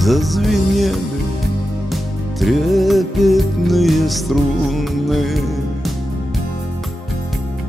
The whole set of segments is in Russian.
Зазвенели трепетные струны.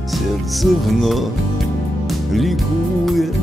Сердце вновь ликует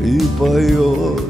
и поет.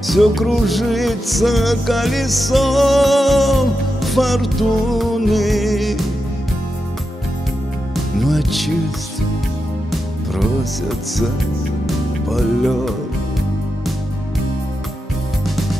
Все кружится колесом фортуны. Но от чувств просятся полет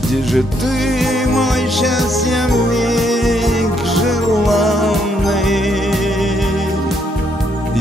Где же ты, мой счастье, миг желанный?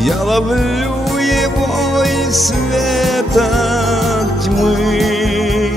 Я ловлю его из света тьмы.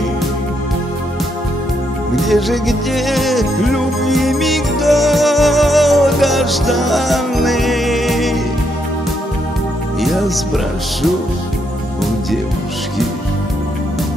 Где же, где любви миг долгожданный? Я спрошу у девушки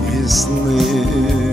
весны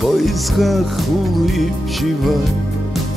В поисках улыбчивой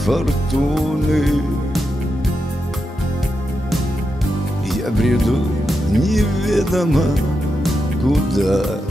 фортуны. Я бреду неведомо куда.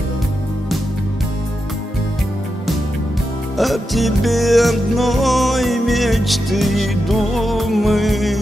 О тебе одной мечты и думы.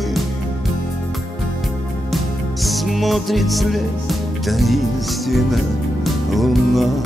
Смотрит след таинственно луна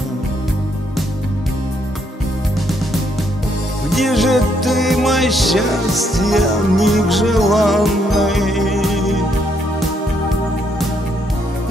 Где же ты, мое счастье, миг желанный?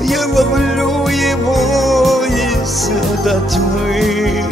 Я ловлю его из света тьмы.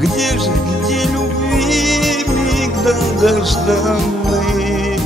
Где же, где любви миг долгожданный?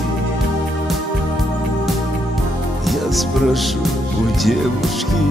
Я спрошу у девушки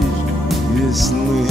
весны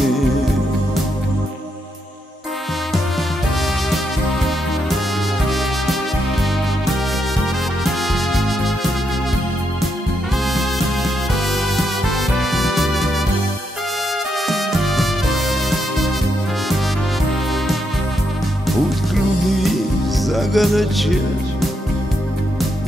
загадочен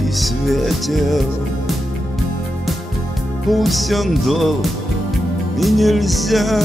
и светел. Пусть он долг и нельзя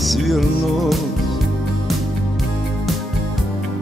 свернуть.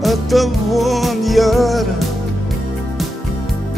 От того он яр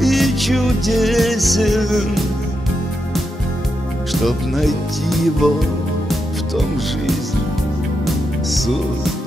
и чудесен Чтоб найти его в том жизнь суть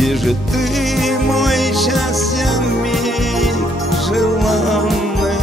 где же ты, мой счастье, миг желанный?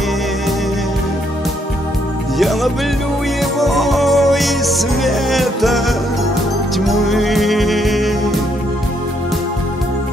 Я ловлю его из света тьмы.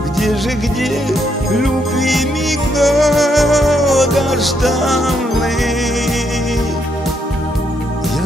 Где же, где любви миг долгожданный?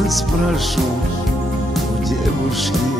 Я спрошу у девушки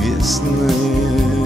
весны.